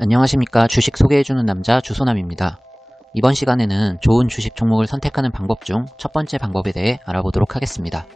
안녕하십니까 주식 소개해주는 남자 주소남입니다. 이번 시간에는 좋은 주식 종목을 선택하는 방법 중 첫 번째 방법에 대해 알아보도록 하겠습니다.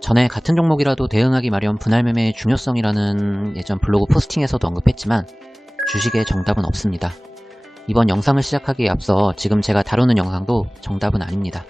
전에 같은 종목이라도 대응하기 마련 분할 매매의 중요성이라는 예전 블로그 포스팅에서도 언급했지만 주식에 정답은 없습니다. 이번 영상을 시작하기에 앞서 지금 제가 다루는 영상도 정답은 아닙니다.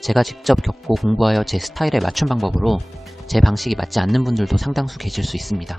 제가 직접 겪고 공부하여 제 스타일에 맞춘 방법으로 제 방식이 맞지 않는 분들도 상당수 계실 수 있습니다.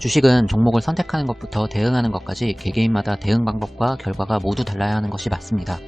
주식은 종목을 선택하는 것부터 대응하는 것까지 개개인마다 대응 방법과 결과가 모두 달라야 하는 것이 맞습니다.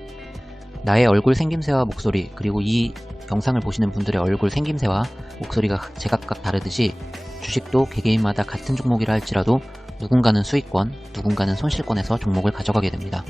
나의 얼굴 생김새와 목소리, 그리고 이 영상을 보시는 분들의 얼굴 생김새와 목소리가 제각각 다르듯이 주식도 개개인마다 같은 종목이라 할지라도 누군가는 수익권, 누군가는 손실권에서 종목을 가져가게 됩니다.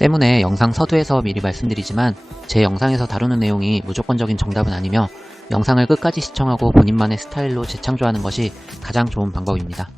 때문에 영상 서두에서 미리 말씀드리지만 제 영상에서 다루는 내용이 무조건적인 정답은 아니며 영상을 끝까지 시청하고 본인만의 스타일로 재창조하는 것이 가장 좋은 방법입니다.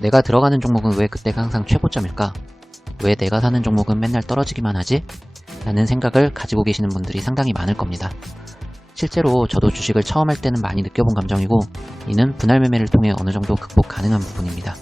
내가 들어가는 종목은 왜 그때가 항상 최고점일까? 왜 내가 사는 종목은 맨날 떨어지기만 하지? 라는 생각을 가지고 계시는 분들이 상당히 많을 겁니다. 실제로 저도 주식을 처음 할 때는 많이 느껴본 감정이고 이는 분할 매매를 통해 어느 정도 극복 가능한 부분입니다.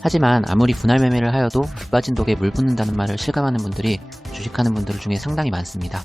하지만 아무리 분할 매매를 하여도 물 빠진 독에 물 붓는다는 말을 실감하는 분들이 주식하는 분들 중에 상당히 많습니다.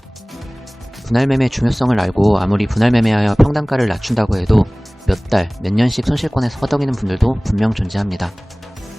분할 매매 중요성을 알고 아무리 분할 매매하여 평단가를 낮춘다고 해도 몇 달, 몇 년씩 손실권에서 허덕이는 분들도 분명 존재합니다.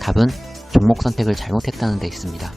답은 종목 선택을 잘못했다는 데 있습니다.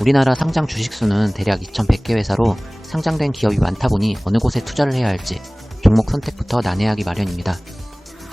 우리나라 상장 주식수는 대략 2100개 회사로 상장된 기업이 많다 보니 어느 곳에 투자를 해야 할지 종목 선택부터 난해하기 마련입니다.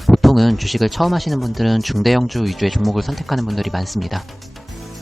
보통은 주식을 처음 하시는 분들은 중대형주 위주의 종목을 선택하는 분들이 많습니다.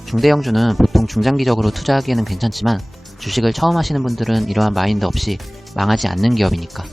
중대형주는 보통 중장기적으로 투자하기에는 괜찮지만 주식을 처음 하시는 분들은 이러한 마인드 없이 망하지 않는 기업이니까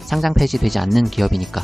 상장 폐지되지 않는 기업이니까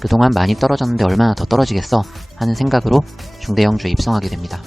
그동안 많이 떨어졌는데 얼마나 더 떨어지겠어 하는 생각으로 중대형주에 입성하게 됩니다.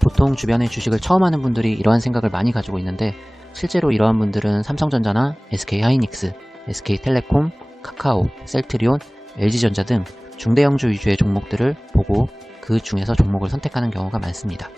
보통 주변에 주식을 처음 하는 분들이 이러한 생각을 많이 가지고 있는데 실제로 이러한 분들은 삼성전자나 SK하이닉스, SK텔레콤, 카카오, 셀트리온, LG전자 등 중대형주 위주의 종목들을 보고 그 중에서 종목을 선택하는 경우가 많습니다.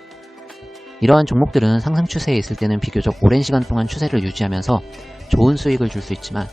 이러한 종목들은 상승 추세에 있을 때는 비교적 오랜 시간 동안 추세를 유지하면서 좋은 수익을 줄 수 있지만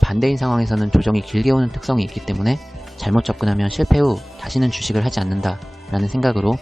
반대인 상황에서는 조정이 길게 오는 특성이 있기 때문에 잘못 접근하면 실패 후 다시는 주식을 하지 않는다 라는 생각으로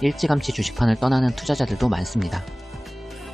일찌감치 주식판을 떠나는 투자자들도 많습니다.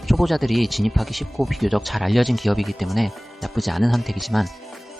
초보자들이 진입하기 쉽고 비교적 잘 알려진 기업이기 때문에 나쁘지 않은 선택이지만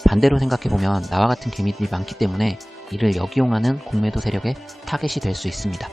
반대로 생각해보면 나와 같은 개미들이 많기 때문에 이를 역이용하는 공매도 세력의 타겟이 될 수 있습니다.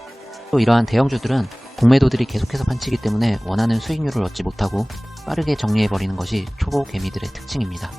또 이러한 대형주들은 공매도들이 계속해서 판치기 때문에 원하는 수익률을 얻지 못하고 빠르게 정리해버리는 것이 초보 개미들의 특징입니다.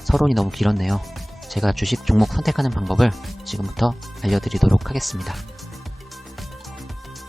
서론이 너무 길었네요. 제가 주식 종목 선택하는 방법을 지금부터 알려드리도록 하겠습니다.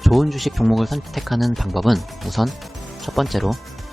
좋은 주식 종목을 선택하는 방법은 우선 첫 번째로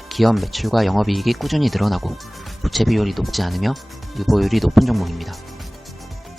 기업 매출과 영업이익이 꾸준히 늘어나고 부채 비율이 높지 않으며 유보율이 높은 종목입니다.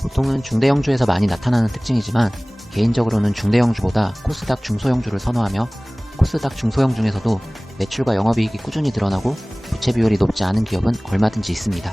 보통은 중대형주에서 많이 나타나는 특징이지만 개인적으로는 중대형주보다 코스닥 중소형주를 선호하며 코스닥 중소형 중에서도 매출과 영업이익이 꾸준히 늘어나고 부채 비율이 높지 않은 기업은 얼마든지 있습니다.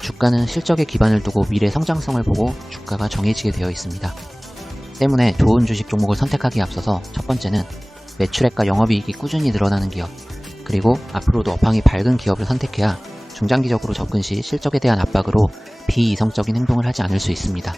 주가는 실적에 기반을 두고 미래 성장성을 보고 주가가 정해지게 되어 있습니다. 때문에 좋은 주식 종목을 선택하기에 앞서서 첫 번째는 매출액과 영업이익이 꾸준히 늘어나는 기업, 그리고 앞으로도 업황이 밝은 기업을 선택해야 중장기적으로 접근 시 실적에 대한 압박으로 비이성적인 행동을 하지 않을 수 있습니다.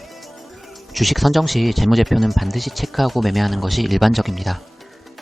주식 선정 시 재무제표는 반드시 체크하고 매매하는 것이 일반적입니다.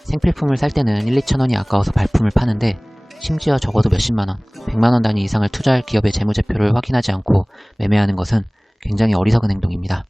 생필품을 살 때는 1, 2천원이 아까워서 발품을 파는데 심지어 적어도 몇십만원, 백만원 단위 이상을 투자할 기업의 재무제표를 확인하지 않고 매매하는 것은 굉장히 어리석은 행동입니다.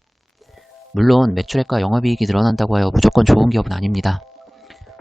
물론 매출액과 영업이익이 늘어난다고 하여 무조건 좋은 기업은 아닙니다.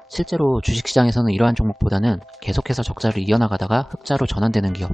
실제로 주식시장에서는 이러한 종목보다는 계속해서 적자를 이어나가다가 흑자로 전환되는 기업,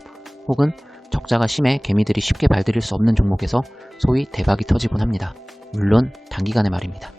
혹은 적자가 심해 개미들이 쉽게 발들일 수 없는 종목에서 소위 대박이 터지곤 합니다. 물론 단기간에 말입니다.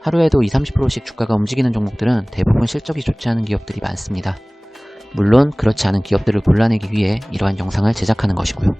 하루에도 20, 30%씩 주가가 움직이는 종목들은 대부분 실적이 좋지 않은 기업들이 많습니다. 물론 그렇지 않은 기업들을 골라내기 위해 이러한 영상을 제작하는 것이고요.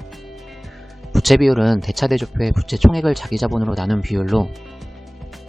부채 비율은 대차대조표의 부채 총액을 자기 자본으로 나눈 비율로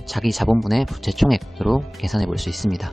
자기 자본분의 부채 총액으로 계산해 볼 수 있습니다.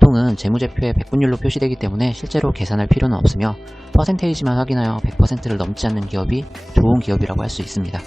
보통은 재무제표에 백분율로 표시되기 때문에 실제로 계산할 필요는 없으며 퍼센테이지만 확인하여 100%를 넘지 않는 기업이 좋은 기업이라고 할 수 있습니다.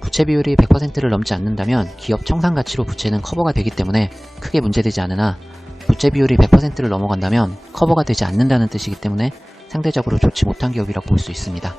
부채 비율이 100%를 넘지 않는다면 기업 청산 가치로 부채는 커버가 되기 때문에 크게 문제되지 않으나 부채 비율이 100%를 넘어간다면 커버가 되지 않는다는 뜻이기 때문에 상대적으로 좋지 못한 기업이라고 볼 수 있습니다.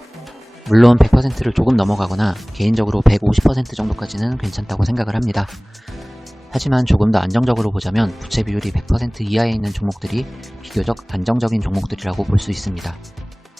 물론 100%를 조금 넘어가거나 개인적으로 150% 정도까지는 괜찮다고 생각을 합니다. 하지만 조금 더 안정적으로 보자면 부채 비율이 100% 이하에 있는 종목들이 비교적 안정적인 종목들이라고 볼 수 있습니다.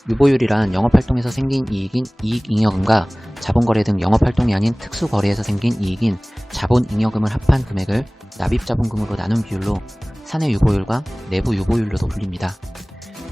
유보율이란 영업활동에서 생긴 이익인 이익잉여금과 자본거래 등 영업활동이 아닌 특수거래에서 생긴 이익인 자본잉여금을 합한 금액을 납입자본금으로 나눈 비율로 사내 유보율과 내부 유보율로도 불립니다.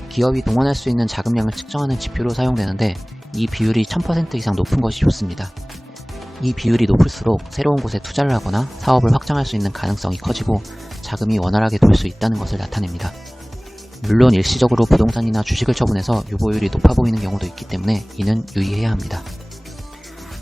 기업이 동원할 수 있는 자금량을 측정하는 지표로 사용되는데 이 비율이 1000% 이상 높은 것이 좋습니다. 이 비율이 높을수록 새로운 곳에 투자를 하거나 사업을 확장할 수 있는 가능성이 커지고 자금이 원활하게 돌 수 있다는 것을 나타냅니다. 물론 일시적으로 부동산이나 주식을 처분해서 유보율이 높아 보이는 경우도 있기 때문에 이는 유의해야 합니다.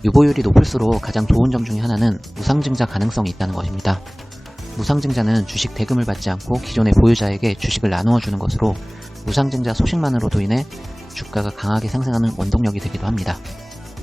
유보율이 높을수록 가장 좋은 점 중에 하나는 무상증자 가능성이 있다는 것입니다. 무상증자는 주식 대금을 받지 않고 기존의 보유자에게 주식을 나누어 주는 것으로 무상증자 소식만으로도 인해 주가가 강하게 상승하는 원동력이 되기도 합니다.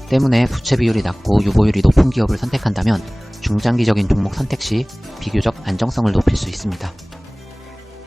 때문에 부채 비율이 낮고 유보율이 높은 기업을 선택한다면 중장기적인 종목 선택 시 비교적 안정성을 높일 수 있습니다.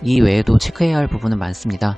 이 외에도 체크해야 할 부분은 많습니다.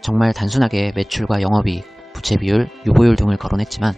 정말 단순하게 매출과 영업이익, 부채 비율, 유보율 등을 거론했지만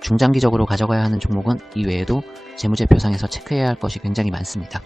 중장기적으로 가져가야 하는 종목은 이 외에도 재무제표상에서 체크해야 할 것이 굉장히 많습니다.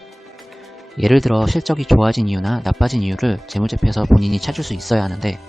예를 들어 실적이 좋아진 이유나 나빠진 이유를 재무제표에서 본인이 찾을 수 있어야 하는데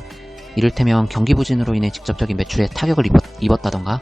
이를테면 경기 부진으로 인해 직접적인 매출에 타격을 입었, 다던가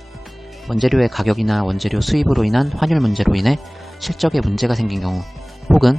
원재료의 가격이나 원재료 수입으로 인한 환율 문제로 인해 실적에 문제가 생긴 경우 혹은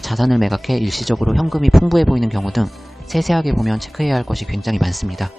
자산을 매각해 일시적으로 현금이 풍부해 보이는 경우 등 세세하게 보면 체크해야 할 것이 굉장히 많습니다.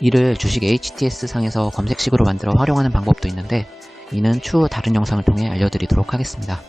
이를 주식 HTS 상에서 검색식으로 만들어 활용하는 방법도 있는데 이는 추후 다른 영상을 통해 알려드리도록 하겠습니다.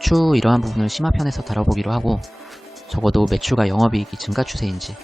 추후 이러한 부분을 심화편에서 다뤄보기로 하고 적어도 매출과 영업이익이 증가 추세인지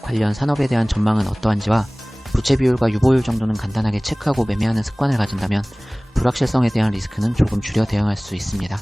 관련 산업에 대한 전망은 어떠한지와 부채 비율과 유보율 정도는 간단하게 체크하고 매매하는 습관을 가진다면 불확실성에 대한 리스크는 조금 줄여 대응할 수 있습니다.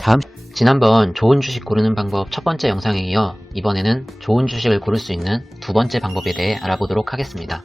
다음 지난번 좋은 주식 고르는 방법 첫 번째 영상에 이어 이번에는 좋은 주식을 고를 수 있는 두 번째 방법에 대해 알아보도록 하겠습니다.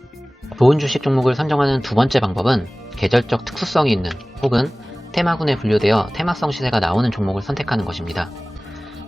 좋은 주식 종목을 선정하는 두 번째 방법은 계절적 특수성이 있는 혹은 테마군에 분류되어 테마성 시세가 나오는 종목을 선택하는 것입니다.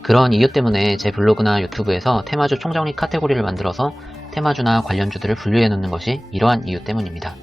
그런 이유 때문에 제 블로그나 유튜브에서 테마주 총정리 카테고리를 만들어서 테마주나 관련주들을 분류해 놓는 것이 이러한 이유 때문입니다.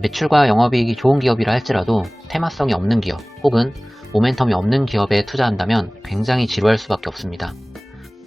매출과 영업이익이 좋은 기업이라 할지라도 테마성이 없는 기업 혹은 모멘텀이 없는 기업에 투자한다면 굉장히 지루할 수밖에 없습니다.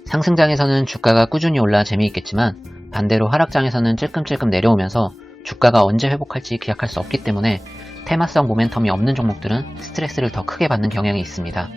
상승장에서는 주가가 꾸준히 올라 재미있겠지만 반대로 하락장에서는 찔끔찔끔 내려오면서 주가가 언제 회복할지 기약할 수 없기 때문에 테마성 모멘텀이 없는 종목들은 스트레스를 더 크게 받는 경향이 있습니다.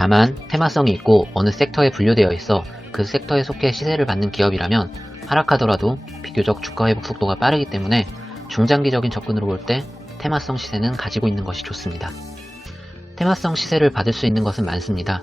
다만 테마성이 있고 어느 섹터에 분류되어 있어 그 섹터에 속해 시세를 받는 기업이라면 하락하더라도 비교적 주가 회복 속도가 빠르기 때문에 중장기적인 접근으로 볼 때 테마성 시세는 가지고 있는 것이 좋습니다. 테마성 시세를 받을 수 있는 것은 많습니다.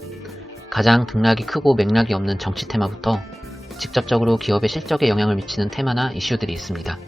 가장 등락이 크고 맥락이 없는 정치 테마부터 직접적으로 기업의 실적에 영향을 미치는 테마나 이슈들이 있습니다.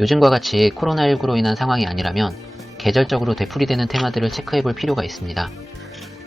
요즘과 같이 코로나19로 인한 상황이 아니라면 계절적으로 되풀이되는 테마들을 체크해 볼 필요가 있습니다.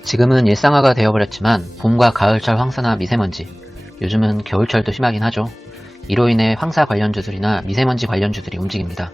지금은 일상화가 되어버렸지만 봄과 가을철 황사나 미세먼지, 요즘은 겨울철도 심하긴 하죠. 이로 인해 황사 관련주들이나 미세먼지 관련주들이 움직입니다.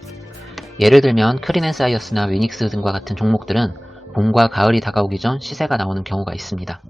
예를 들면 크린앤사이어스나 위닉스 등과 같은 종목들은 봄과 가을이 다가오기 전 시세가 나오는 경우가 있습니다.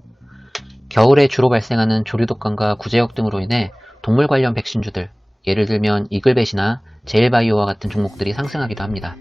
겨울에 주로 발생하는 조류독감과 구제역 등으로 인해 동물 관련 백신주들, 예를 들면 이글벳이나 제일바이오와 같은 종목들이 상승하기도 합니다.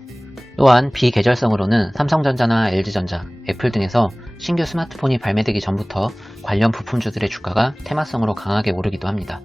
또한 비계절성으로는 삼성전자나 LG전자, 애플 등에서 신규 스마트폰이 발매되기 전부터 관련 부품주들의 주가가 테마성으로 강하게 오르기도 합니다.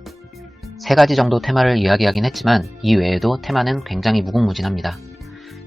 세 가지 정도 테마를 이야기하긴 했지만 이 외에도 테마는 굉장히 무궁무진합니다.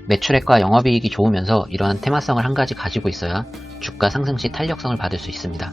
매출액과 영업이익이 좋으면서 이러한 테마성을 한 가지 가지고 있어야 주가 상승 시 탄력성을 받을 수 있습니다.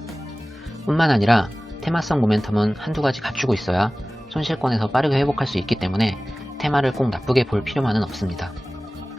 뿐만 아니라 테마성 모멘텀은 한두 가지 갖추고 있어야 손실권에서 빠르게 회복할 수 있기 때문에 테마를 꼭 나쁘게 볼 필요만은 없습니다.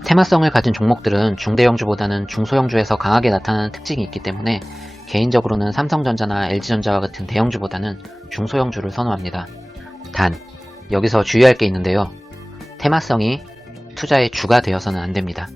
테마성을 가진 종목들은 중대형주보다는 중소형주에서 강하게 나타나는 특징이 있기 때문에 개인적으로는 삼성전자나 LG전자와 같은 대형주보다는 중소형주를 선호합니다. 단, 여기서 주의할 게 있는데요. 테마성이 투자의 주가 되어서는 안 됩니다.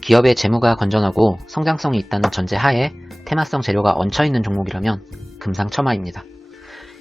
기업의 재무가 건전하고 성장성이 있다는 전제 하에 테마성 재료가 얹혀있는 종목이라면 금상첨화입니다.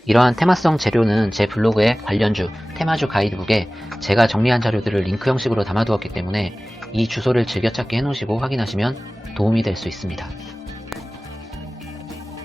이러한 테마성 재료는 제 블로그의 관련주, 테마주 가이드북에 제가 정리한 자료들을 링크 형식으로 담아두었기 때문에 이 주소를 즐겨찾기 해놓으시고 확인하시면 도움이 될 수 있습니다.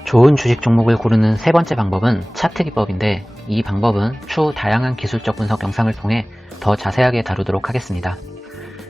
좋은 주식 종목을 고르는 세 번째 방법은 차트 기법인데 이 방법은 추후 다양한 기술적 분석 영상을 통해 더 자세하게 다루도록 하겠습니다.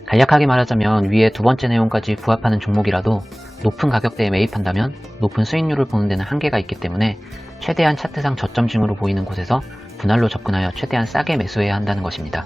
간략하게 말하자면 위에 두 번째 내용까지 부합하는 종목이라도 높은 가격대에 매입한다면 높은 수익률을 보는 데는 한계가 있기 때문에 최대한 차트상 저점징으로 보이는 곳에서 분할로 접근하여 최대한 싸게 매수해야 한다는 것입니다.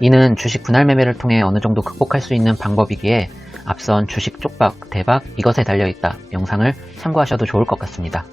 이는 주식 분할 매매를 통해 어느 정도 극복할 수 있는 방법이기에 앞선 주식 쪽박, 대박, 이것에 달려있다 영상을 참고하셔도 좋을 것 같습니다.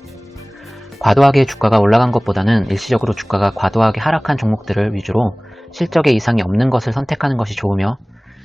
과도하게 주가가 올라간 것보다는 일시적으로 주가가 과도하게 하락한 종목들을 위주로 실적에 이상이 없는 것을 선택하는 것이 좋으며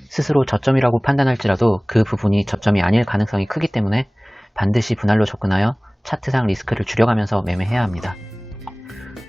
스스로 저점이라고 판단할지라도 그 부분이 저점이 아닐 가능성이 크기 때문에 반드시 분할로 접근하여 차트상 리스크를 줄여가면서 매매해야 합니다.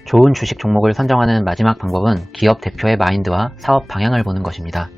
좋은 주식 종목을 선정하는 마지막 방법은 기업 대표의 마인드와 사업 방향을 보는 것입니다.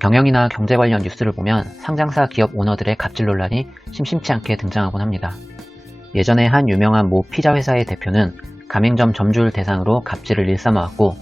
경영이나 경제 관련 뉴스를 보면 상장사 기업 오너들의 갑질 논란이 심심치 않게 등장하곤 합니다. 예전에 한 유명한 모 피자 회사의 대표는 가맹점 점주를 대상으로 갑질을 일삼아왔고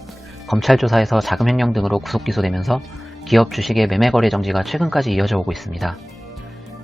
검찰 조사에서 자금 횡령 등으로 구속 기소되면서 기업 주식의 매매 거래 정지가 최근까지 이어져 오고 있습니다.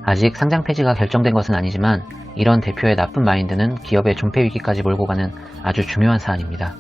아직 상장 폐지가 결정된 것은 아니지만 이런 대표의 나쁜 마인드는 기업의 존폐 위기까지 몰고 가는 아주 중요한 사안입니다.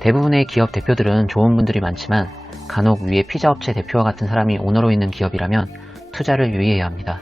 대부분의 기업 대표들은 좋은 분들이 많지만 간혹 위에 피자 업체 대표와 같은 사람이 오너로 있는 기업이라면 투자를 유의해야 합니다.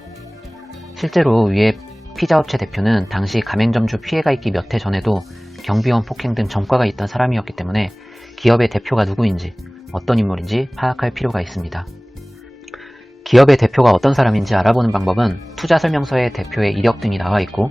실제로 위에 피자 업체 대표는 당시 가맹점주 피해가 있기 몇 해 전에도 경비원 폭행 등 전과가 있던 사람이었기 때문에 기업의 대표가 누구인지 어떤 인물인지 파악할 필요가 있습니다. 기업의 대표가 어떤 사람인지 알아보는 방법은 투자 설명서에 대표의 이력 등이 나와 있고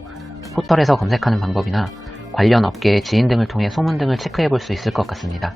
포털에서 검색하는 방법이나 관련 업계의 지인 등을 통해 소문 등을 체크해 볼 수 있을 것 같습니다.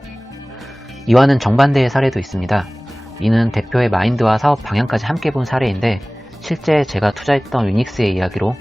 이와는 정반대의 사례도 있습니다. 이는 대표의 마인드와 사업 방향까지 함께 본 사례인데 실제 제가 투자했던 위닉스의 이야기로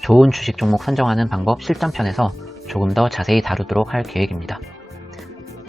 좋은 주식 종목 선정하는 방법 실전편에서 조금 더 자세히 다루도록 할 계획입니다.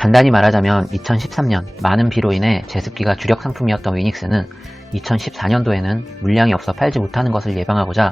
간단히 말하자면 2013년 많은 비로 인해 제습기가 주력 상품이었던 위닉스는 2014년도에는 물량이 없어 팔지 못하는 것을 예방하고자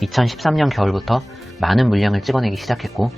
2013년 겨울부터 많은 물량을 찍어내기 시작했고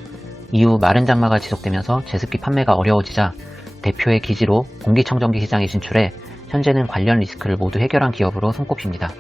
이후 마른 장마가 지속되면서 제습기 판매가 어려워지자 대표의 기지로 공기청정기 시장에 진출해 현재는 관련 리스크를 모두 해결한 기업으로 손꼽힙니다.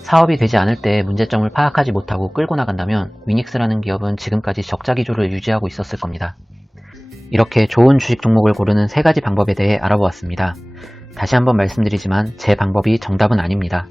사업이 되지 않을 때 문제점을 파악하지 못하고 끌고 나간다면 위닉스라는 기업은 지금까지 적자 기조를 유지하고 있었을 겁니다. 이렇게 좋은 주식 종목을 고르는 세 가지 방법에 대해 알아보았습니다. 다시 한번 말씀드리지만 제 방법이 정답은 아닙니다.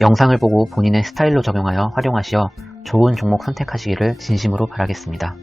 영상을 보고 본인의 스타일로 적용하여 활용하시어 좋은 종목 선택하시기를 진심으로 바라겠습니다.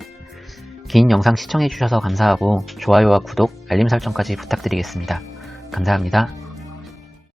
긴 영상 시청해주셔서 감사하고 좋아요와 구독, 알림 설정까지 부탁드리겠습니다. 감사합니다.